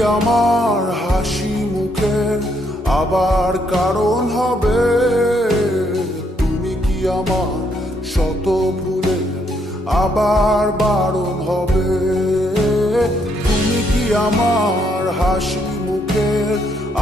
আমার হাসি মুখে আবার কারণ হবে। তুমি কি আমার শত ভুলে আবার বারণ হবে? তুমি কি আমার হাসি মুখে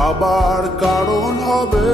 আবার কারণ হবে?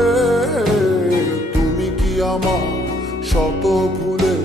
তুমি কি আমার শত ভুলে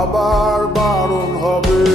আবার বারণ হবে?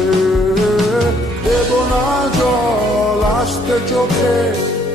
চোখে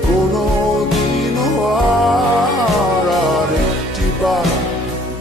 কোনো দিন আর একটি বার।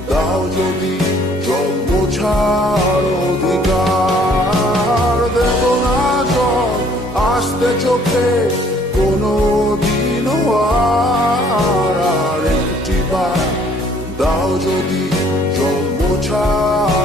দাও যদি জল মোছার অধিকার দেব না জল আসতে চোখে কোনো দিন আর একটি বার। দাও যদি জল মোছার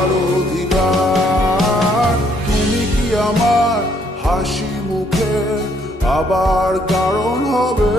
ভাবার কারণ হবে,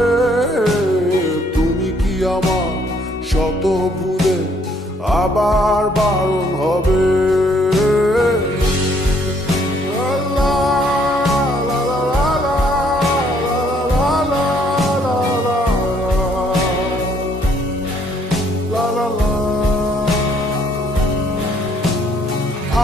তুমি কি আমার শত ভুলে আবার বারণ হবে?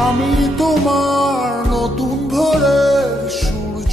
আমি তোমার নতুন ভরে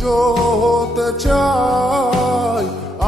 হতে চাই,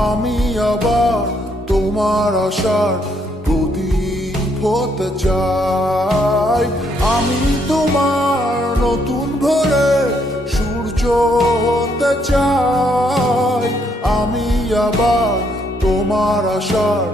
আমি আবার তোমার আশার প্রদীপ হতে চাই। আমি তোমার নতুন ভোরের সূর্য হতে চাই, আমি আবার তোমার আশার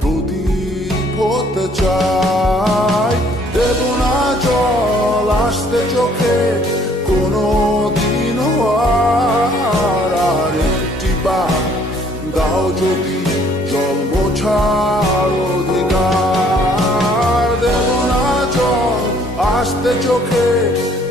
প্রদীপ হতে চাই। যদি জল মোছার অধিকার দেব না জল আসতে চোখে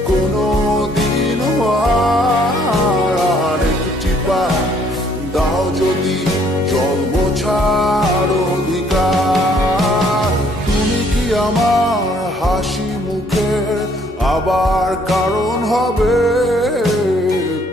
কোনো দিন আর দাও যদি জল মোছার অধিকার। তুমি কি আমার হাসি মুখের আবার কারণ হবে?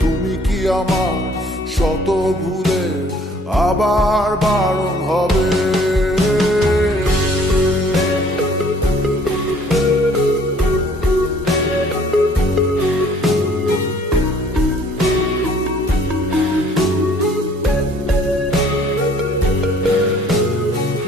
তুমি কি আমার শত ভুলে আবার বারণ হবে।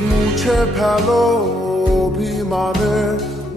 মুছে ফেলো অভিমানের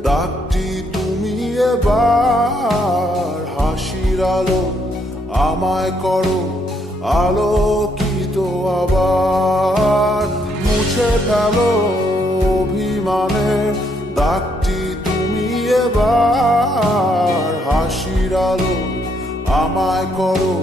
দাগটি তুমি এবার। হাসির আলো আমায় করো আলোকিত আবার মুছে ফেলো অভিমানের দাগটি তুমি এবার হাসির আলো আমায় করো,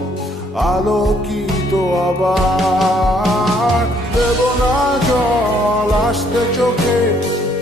আলোকিত আবার। দেব না জল আসতে চোখে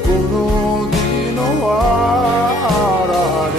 কোনো দিন আর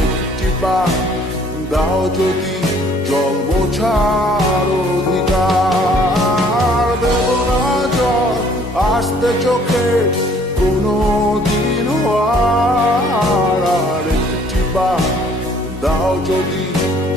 একটি বার দাও যদি জল মোছার আসতে চোখে কোনো দিন আর আর একটি দাও যদি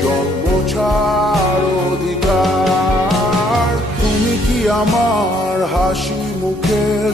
জল মোছার অধিকার তুমি কি আমার হাসি মুখের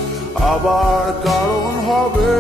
আবার কারণ হবে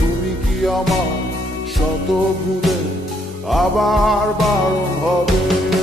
তুমি কি আমার শত ভুলে আবার বারণ হবে